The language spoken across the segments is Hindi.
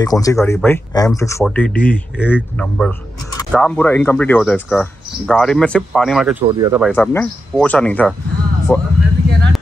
ये कौन सी गाड़ी है भाई? एम सिक्स फोर्टी डी एक नंबर। काम पूरा इनकम्प्लीट होता है इसका। गाड़ी में सिर्फ़ पानी मार के छोड़ दिया था भाई साहब ने। पोछा नहीं था।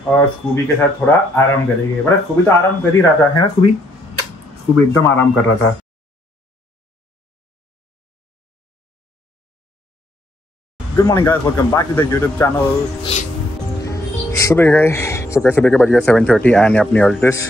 और स्कूबी के साथ थोड़ा आराम करेंगे। बड़ा स्कूबी तो आराम कर ही रहा था है ना स्कूबी? स्कूबी एकदम आराम कर रहा था। Good morning guys welcome back to the YouTube channel सुबह गए तो कैसे सुबह के बज गए सेवन थर्टी एंड अपनी अल्टिस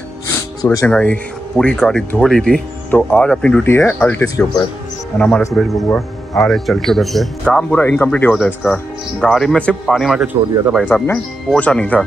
सूरज ने गाई पूरी गाड़ी धो ली थी। तो आज अपनी ड्यूटी है अल्टिस के ऊपर। हमारे सूरज बबुआ आ रहे चल के उधर से। काम पूरा इनकम्प्लीट होता है इसका। गाड़ी में सिर्फ़ पानी मार के छोड़ दिया था भाई साहब ने। पोछा नहीं था।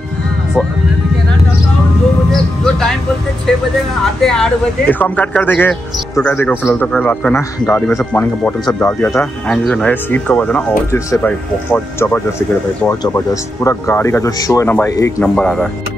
इसको हम कट कर देंगे। तो क्या देखो फ़िलहाल तो कल रात को ना, गाड़ी में से पानी का बोतल सब डाल दिया था। एंड जो नए सीट कवर था ना, और जिससे भाई बहुत ज़बरदस्त भाई, बहुत ज़बरदस्त। पूरा गाड़ी का जो शो है ना भाई, एक नंबर आ रहा है।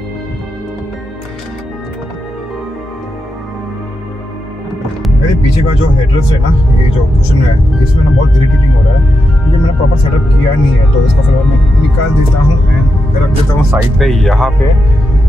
का जो हेडरेस्ट है ना, ये जो कुशन है, इसमें ना बहुत इरिटेटिंग हो रहा है, क्योंकि मैंने प्रॉपर सेटअप किया नहीं है तो इसको फ़िलहाल मैं निकाल देता हूँ एंड रख देता हूँ साइड पे, यहाँ पे।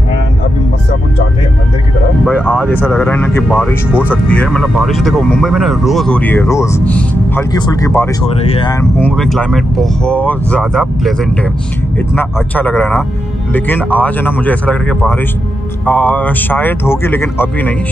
एंड अभी मस्त से अपन जाते हैं अंदर की तरफ़। भाई, आज ऐसा लग रहा है ना कि बारिश हो सकती है। मतलब बारिश, देखो, मुंबई में ना रोज़ हो रही है, रोज़। हल्की फुल्की बारिश हो रही है एंड मुंबई में क्लाइमेट बहुत ज़्यादा प्लेजेंट है। इतना अच्छा लग रहा है ना। लेकिन आज ना, मुझे ऐसा लग रहा है कि बारिश आ, शायद होगी लेकिन अभी नहीं।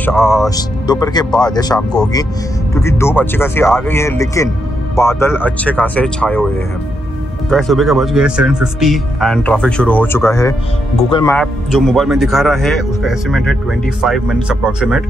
दोपहर के बाद या शाम को होगी क्योंकि धूप अच्छी खासी आ गई है लेकिन बादल अच्छे खासे छाए हुए हैं। कल सुबह का बज गया सेवन फिफ्टी एंड ट्रैफ़िक शुरू हो चुका है। गूगल मैप जो मोबाइल में दिखा रहा है उसका एस्टिमेट है ट्वेंटी फाइव मिनट्स अप्रॉक्सीमेट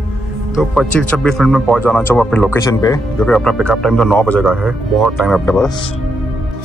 तो 25-26 मिनट में पहुँच जाना चाहूँ अपने लोकेशन पे जो कि अपना पिकअप टाइम तो नौ बजे का है। बहुत टाइम है अपने पास।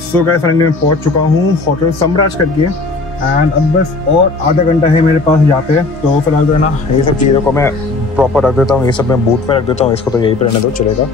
सो गए फाइनली मैं पहुँच चुका हूँ होटल सम्राज करके। एंड अब बस और आधा घंटा है मेरे पास यहाँ पे तो फ़िलहाल जो है ना, ये सब चीज़ों को मैं प्रॉपर रख देता हूँ, ये सब मैं बूथ में रख देता हूँ, इसको तो यहीं पर रहने दो, चलेगा।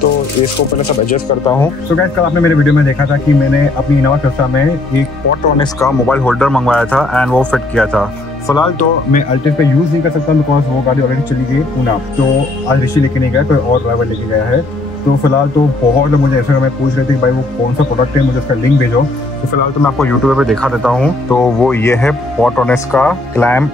तो इसको पहले सब एडजस्ट करता हूँ। तो गैस कल आपने मेरे वीडियो में देखा था कि मैंने अपनी इनोवा क्रिस्टा में एक पॉट्रॉनिक्स का मोबाइल होल्डर मंगवाया था एंड वो फिट किया था। फ़िलहाल तो मैं अल्टिस पे यूज़ नहीं कर सकता बिकॉज़ वो गाड़ी ऑलरेडी चली गई पूना तो आज ऋषि लेके नहीं गया, कोई और ड्राइवर लेके गया है। तो फ़िलहाल तो बहुत लोग मुझे ऐसे में पूछ रहे थे भाई वो कौन सा प्रोडक्ट है, मुझे उसका लिंक भेजो। तो फ़िलहाल तो मैं आपको यूट्यूब पे दिखा देता हूँ। तो वो ये है पॉटोनेस का क्लैम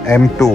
एम टू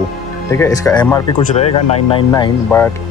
ठीक है, इसका एमआरपी कुछ रहेगा नाइन नाइन नाइन बट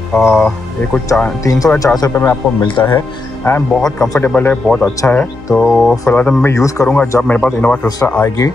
ये कुछ चार तीन सौ या चार सौ रुपये में आपको मिलता है। एंड बहुत कंफर्टेबल है, बहुत अच्छा है। तो फ़िलहाल तो मैं यूज़ करूँगा जब मेरे पास इनोवा क्रिस्टा आएगी।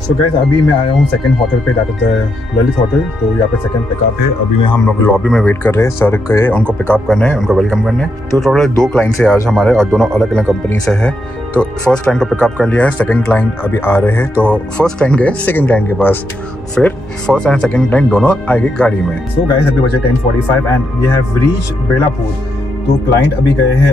सो गैस अभी मैं आया हूँ सेकंड होटल पे that is the Lalit hotel तो यहाँ पे सेकंड पिकअप है। अभी में हम लोग लॉबी में वेट कर रहे हैं। सर के, उनको पिकअप करने हैं, उनको वेलकम करने तो टोटल दो क्लाइंट्स है आज हमारे, और दोनों अलग अलग कंपनी से है। तो फ़र्स्ट क्लाइंट को पिकअप कर लिया है। सेकंड क्लाइंट अभी आ रहे हैं। तो फ़र्स्ट क्लाइंट गए सेकंड क्लाइंट के पास। फिर फ़र्स्ट एंड सेकंड क्लाइंट दोनों आएगी गाड़ी में। सो गैस अभी बजे ten forty five and we have reach Belapur. तो क्लाइंट अभी गए हैं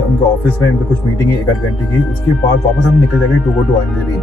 उनके ऑफ़िस में, उनकी कुछ मीटिंग है एक आध घंटे की। उसके बाद वापस हम निकल जाएँगे टू गो टू अंधेरी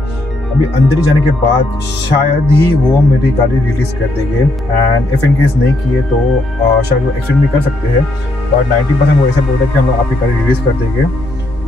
अभी अंदर ही जाने के बाद शायद ही वो मेरी गाड़ी रिलीज़ कर देंगे। एंड इफ़ इन केस नहीं किए तो आ, शायद वो एक्सटेंड भी कर सकते हैं। बट नाइन्टी परसेंट वो ऐसा बोल रहे हैं कि हम लोग आपकी गाड़ी रिलीज़ कर देंगे।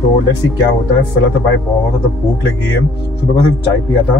तो लेट्स सी क्या होता है। फ़िलहाल तो भाई बहुत ज़्यादा भूख लगी है। सुबह को सिर्फ़ चाय पिया था।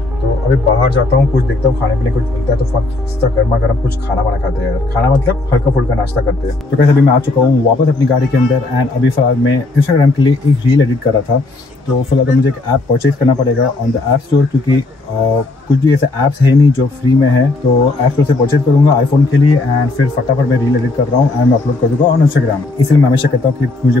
तो अभी बाहर जाता हूँ, कुछ देखता हूँ, खाने पीने कुछ मिलता है तो फ़र्स्ट गर्मा गर्म कुछ खाना बना खाते हैं। खाना मतलब हल्का फुल्का नाश्ता करते हैं। तो कैसे अभी मैं आ चुका हूँ वापस अपनी गाड़ी के अंदर एंड अभी फ़िलहाल मैं इंस्टाग्राम के लिए एक रील एडिट कर रहा था। तो फ़िलहाल तो मुझे एक ऐप परचेज करना पड़ेगा ऑन द ऐप स्टोर क्योंकि कुछ भी ऐसे ऐप्स है नहीं जो फ्री में है। तो ऐप स्टोर से परचेज करूँगा आईफोन के लिए एंड फिर फटाफट मैं रील एडिट कर रहा हूँ एंड मैं अपलोड कर दूँगा ऑन इंस्टाग्राम इसलिए मैं हमेशा कहता हूँ कि मुझे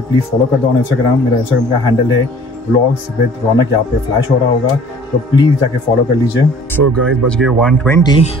प्लीज़ फॉलो कर दो ऑन इंस्टाग्राम मेरा इंस्टाग्राम का हैंडल है ब्लॉग्स विद रौनक यहाँ पे फ्लैश हो रहा होगा तो प्लीज़ जाके फॉलो कर लीजिए। सो गाइस बज गए 120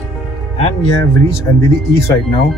and we have reach Andheri east right now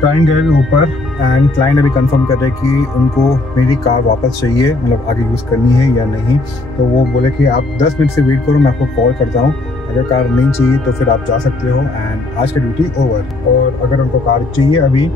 client गए ऊपर एंड क्लाइंट अभी कंफर्म कर रहे कि उनको मेरी कार वापस चाहिए मतलब आगे यूज़ करनी है या नहीं। तो वो बोले कि आप 10 मिनट से वेट करो, मैं आपको कॉल करता हूँ। अगर कार नहीं चाहिए तो फिर आप जा सकते हो एंड आज का ड्यूटी ओवर और अगर उनको कार चाहिए अभी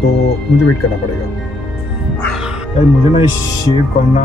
तो मुझे वेट करना पड़ेगा। मुझे ना शेव करना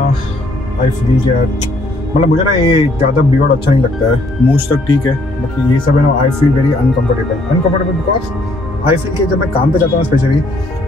आई फील क्या मतलब मुझे ना ये ज़्यादा बियॉर्ड अच्छा नहीं लगता है। मूछ तक ठीक है, बाकी ये सब है ना I feel very uncomfortable uncomfortable because I feel कि जब मैं काम पे जाता हूँ स्पेशली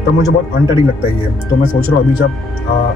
तो मुझे बहुत अनटरी लगता है ये। तो मैं सोच रहा हूँ अभी जब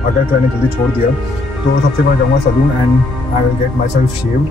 अगर क्लाइंट ने जल्दी छोड़ दिया तो सबसे पहले जाऊँगा salon and I will get myself shaved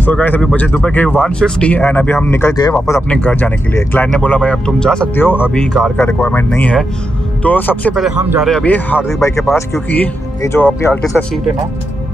so guys अभी बजे दोपहर के 150 एंड अभी हम निकल गए वापस अपने घर जाने के लिए। क्लाइंट ने बोला, भाई, अब तुम जा सकते हो, अभी कार का रिक्वायरमेंट नहीं है। तो सबसे पहले हम जा रहे हैं अभी हार्दिक भाई के पास, क्योंकि ये जो अपनी अल्टिस का सीट है ना,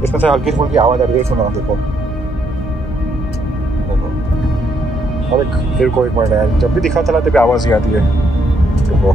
इसमें से हल्की फुल्की आवाज़ आ रही है, सुना देखो। अरे फिर कोई मिनट है जब भी दिखा चलाते भी आवाज़ ही आती है। देखो।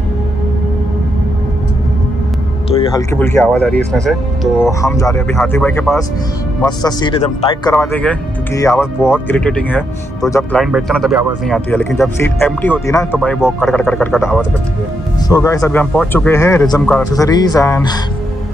तो ये हल्की फुल्की आवाज़ आ रही है इसमें से। तो हम जा रहे हैं अभी हाथी भाई के पास। मस्त सा सीट एकदम टाइट करवा देंगे, क्योंकि आवाज़ बहुत इरिटेटिंग है। तो जब क्लाइंट बैठता है ना, तभी आवाज़ नहीं आती है। लेकिन जब सीट एम होती है ना तो भाई cut cut cut cut cut आवाज़ करती है। सो so गाइस अभी हम पहुँच चुके हैं रिजम कार एक्सेसरीज एंड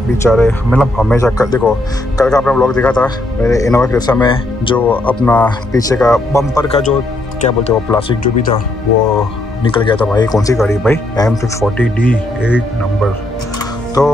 बेचारे मतलब हमेशा कल देखो, कल का आपने ब्लॉग देखा था, मेरे इनोवा क्रिप्सा में जो अपना पीछे का बम्पर का जो, क्या बोलते हैं, वो प्लास्टिक जो भी था, वो निकल गया था भाई, कौन सी गाड़ी भाई? एम सिक्स फोर्टी डी एक नंबर तो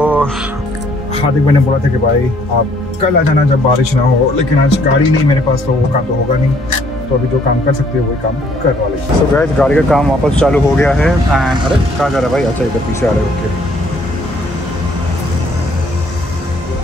हार्दिक भाई ने बोला था कि भाई, आप कल आ जाना जब बारिश ना हो, लेकिन आज गाड़ी नहीं मेरे पास तो वो काम तो होगा नहीं। तो अभी जो काम कर सकते हैं, वही काम कर वाले सो गैस गाड़ी का काम वापस चालू हो गया है एंड अरे, कहाँ जा रहा है भाई? अच्छा इधर पीछे आ रहे ओके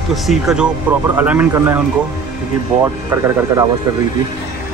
तो सीट का जो प्रॉपर अलाइनमेंट करना है उनको, क्योंकि बहुत कर कर कर कर आवाज़ कर रही थी।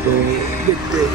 तो देखते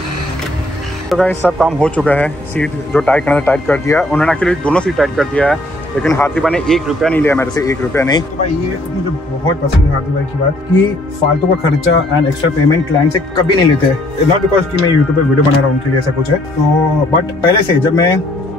तो गाइस सब काम हो चुका है। सीट जो टाइट करना था टाइट कर दिया। उन्होंने एक्चुअली दोनों सीट टाइट कर दिया है। लेकिन हाथी भाई ने एक रुपया नहीं लिया, मेरे से एक रुपया नहीं। तो भाई, ये मुझे बहुत पसंद है हाथी भाई की बात, कि फालतू का खर्चा एंड एक्स्ट्रा पेमेंट क्लाइंट से कभी नहीं लेते। नॉट बिकॉज़ कि मैं यूट्यूब पे वीडियो बना रहा हूँ उनके लिए ऐसा कुछ है। तो बट पहले से जब मैं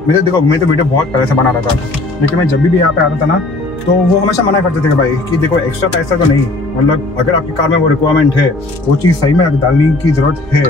मेरे देखो, मैं तो वीडियो बहुत पहले से बना रहा था। लेकिन मैं जब भी यहाँ पे आता था ना तो वो हमेशा मना करते थे भाई, कि देखो एक्स्ट्रा पैसा तो नहीं मतलब अगर आपकी कार में वो रिक्वायरमेंट है, वो चीज़ सही में डालने की ज़रूरत है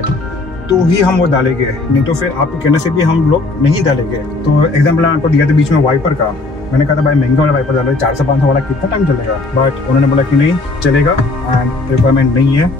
तो ही हम वो डालेंगे। नहीं तो फिर आपके कहने से भी हम लोग नहीं डालेंगे। तो एग्ज़ाम्पल आपको दिया था बीच में वाइपर का। मैंने कहा था, भाई, महँगा वाला वाइपर डालो, चार सौ पाँच सौ वाला कितना टाइम चलेगा? बट उन्होंने बोला कि नहीं, चलेगा एंड रिक्वायरमेंट नहीं है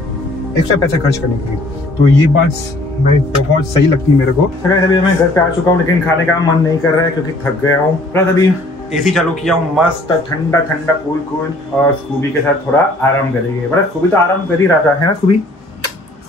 एक्स्ट्रा पैसा खर्च करने की तो ये बात भाई बहुत सही लगती है मेरे को। अभी मैं घर पे आ चुका हूँ, लेकिन खाने का मन नहीं कर रहा है, क्योंकि थक गया हूँ। अभी एसी चालू किया हूँ, मस्त, ठंडा ठंडा कूल कूल और स्कूबी के साथ थोड़ा आराम करेंगे। मतलब स्कूबी तो आराम कर ही रहा था, है ना स्कूबी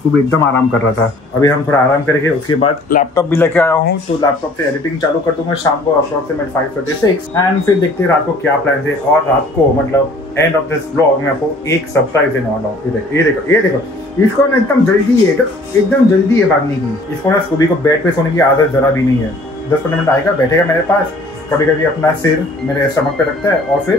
खूब एकदम आराम कर रहा था। अभी हम थोड़ा आराम करेंगे, उसके बाद लैपटॉप भी लेके आया हूँ तो लैपटॉप से एडिटिंग चालू कर दूँगा। शाम को approximate five thirty six and फिर देखते हैं रात को क्या प्लान है, और रात को मतलब एंड ऑफ़ दिस ब्लॉग में आपको एक सरप्राइज़ देने वाला हूँ। ये देखो ये देखो इसको ना एकदम जल्दी है एकदम जल्दी है भागने की। इसको ना स्कूबी को बेड पे सोने की आदत जरा भी नहीं है। दस पंद्रह मिनट आएगा, बैठेगा मेरे पास। कभी कभी अपना सिर मेरे स्टमक पे रखता है और फिर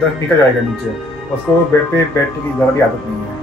दर्द निकल जाएगा नीचे। उसको बेड पे बैठने की जरा भी आदत नहीं है।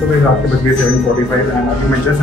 तो भाई रात के बज गए सेवन फोर्टी फाइव एंड अभी मैं जस्ट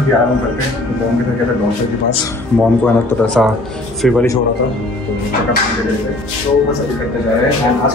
हैं। तो के डॉक्टर के पास। मॉम को है ना तो ऐसा फीवरिश हो रहा था। तो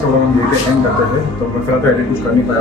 तो हम थे। तो तो कुछ कर नहीं पाया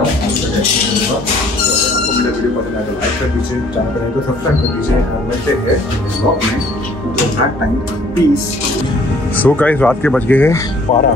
आपको वीडियो पसंद आया तो लाइक कर दीजिए चैनल पर तो सब्सक्राइब कर दीजिए। और मिलते हैं ब्लॉग में। तो टाइम पीस सो गाइस रात के बज गए हैं बारह।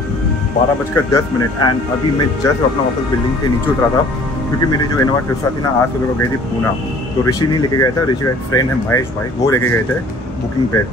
बारह बजकर दस मिनट। एंड अभी मैं जस्ट अपना वापस बिल्डिंग के नीचे उतरा था, क्योंकि मेरी जो इनोवा क्रिस्टा थी ना आज सुबह को गई थी पूना। तो ऋषि नहीं लेके गया था, ऋषि का एक फ्रेंड है महेश भाई, वो लेके गए थे बुकिंग पे।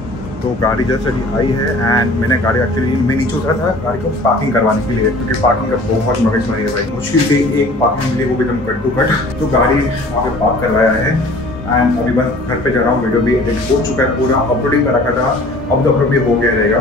तो गाड़ी जस्ट अभी आई है एंड मैंने गाड़ी एक्चुअली मैं नीचे उतरा था गाड़ी को पार्किंग करवाने के लिए, क्योंकि पार्किंग का बहुत मगज मरी है भाई। मुश्किल से एक पार्किंग मिली वो भी एकदम कट टू कट तो गाड़ी वहाँ पे पार्क करवाया है। एंड अभी बस घर पे जा रहा हूँ वीडियो भी एडिट हो चुका है पूरा अपलोडिंग कर रखा था, अब तो अपलोड भी हो गया रहेगा।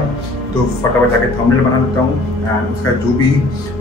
तो फटाफट जाके थंबनेल बना देता हूँ एंड उसका जो भी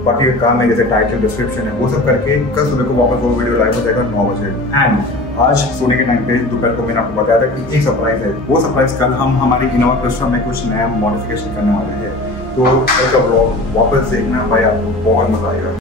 बाकी का काम है, जैसे टाइटल डिस्क्रिप्शन है, वो सब करके कल सुबह को वापस वो वीडियो लाइव हो जाएगा नौ बजे। एंड आज सोने के टाइम पे दोपहर को मैंने आपको बताया था कि एक सरप्राइज़ है। वो सरप्राइज़ कल हम, हमारे इनोवा क्रिस्टा में कुछ नया मॉडिफिकेशन करने वाले हैं। तो कल का ब्लॉग वापस देखना भाई, आपको बहुत मज़ा आएगा।